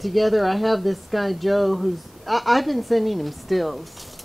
together. I have this guy Joe, who's I, I've been sending him stills,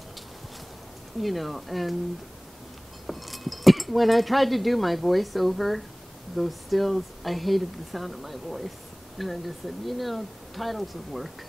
you know, and when I tried to do my voice over those stills, I hated the sound of my voice, and I just said, you know, titles would work.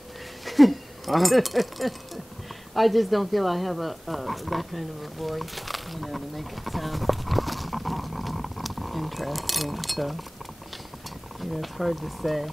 Uh-huh. I just don't feel I have a, a that kind of a voice, you know, to make it sound interesting. So, you know, it's hard to say.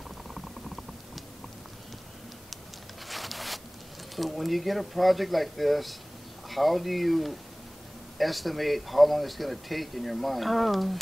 So when you get a project like this, how do you estimate how long it's going to take in your mind? Oh.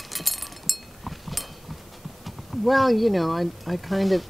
Well, you know, I, I kind of,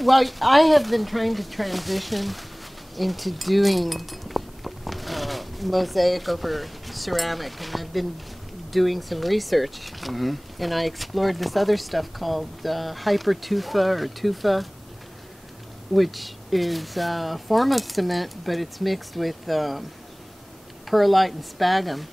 well, I have been trying to transition into doing uh, mosaic over ceramic, and I've been doing some research, Mhm. and I explored this other stuff called uh, hypertufa or tufa, which is a form of cement, but it's mixed with um, perlite and sphagnum.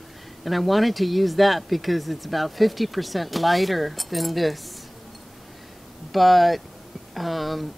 And I wanted to use that because it's about 50% lighter than this. But um,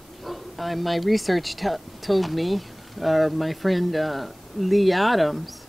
I, my research told me, or my friend uh, Lee Adams,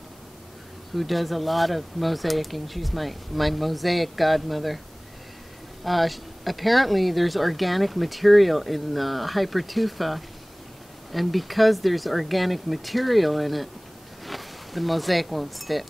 who does a lot of mosaicing, she's my, my mosaic godmother. Uh, apparently, there's organic material in the hypertufa, and because there's organic material in it, the mosaic won't stick.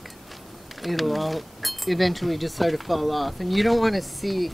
It'll all eventually just sort of fall off. And you don't want to see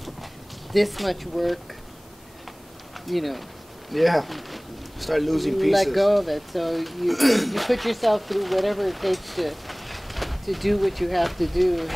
this much work, you know, Yeah. Start losing pieces. let go of it. So you, you put yourself through whatever it takes to, to do what you have to do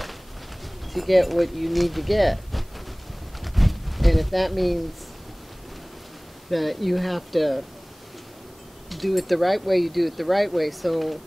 to get what you need to get. That means that you have to do it the right way, you do it the right way. So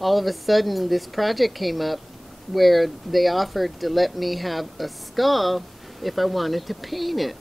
all of a sudden, this project came up where they offered to let me have a skull if I wanted to paint it.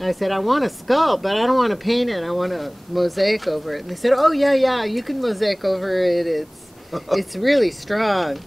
I said, I want a skull, but I don't want to paint it. I want a mosaic over it. And they said, Oh yeah, yeah, you can mosaic over it. It's it's really strong.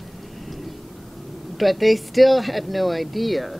But they still had no idea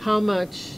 how much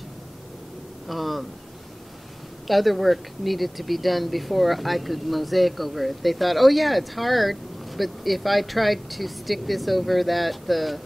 um, other work needed to be done before I could mosaic over it. They thought, oh yeah, it's hard, but if I tried to stick this over that, the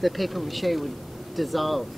the paper mache would dissolve.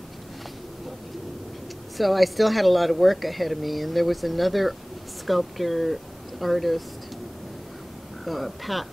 So I still had a lot of work ahead of me, and there was another sculptor, artist, uh, Pat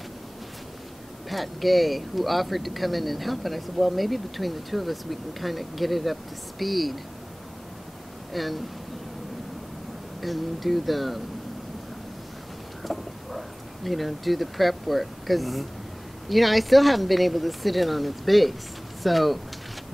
Pat Gay, who offered to come in and help. And I said, well, maybe between the two of us, we can kind of get it up to speed, and and do the you know do the prep work because Mhm. you know I still haven't been able to sit in on its base, so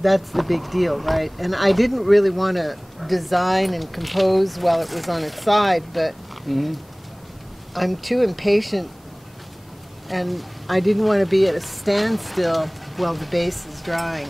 that's the big deal, right? And I didn't really want to design and compose while it was on its side, but Mhm. I'm too impatient and I didn't want to be at a standstill while the base is drying.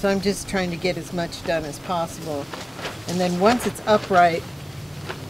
So I'm just trying to get as much done as possible. And then once it's upright,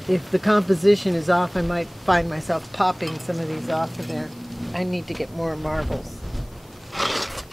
if the composition is off, I might find myself popping some of these off of there. I need to get more marbles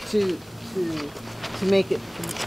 to to to make it,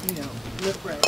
you know, look right.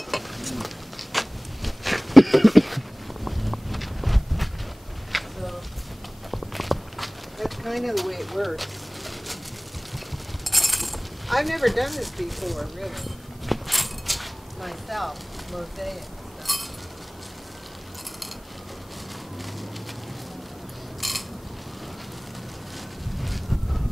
So that's kind of the way it works. I've never done this before, really. Myself, mosaic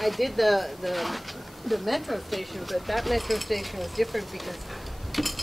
I did the, the, the metro station, but that metro station was different because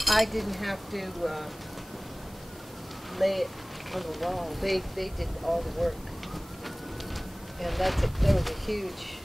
I didn't have to, uh, lay it on the wall. They, they did all the work. And that's, a- that was a huge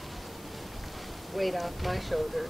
weight off my shoulders.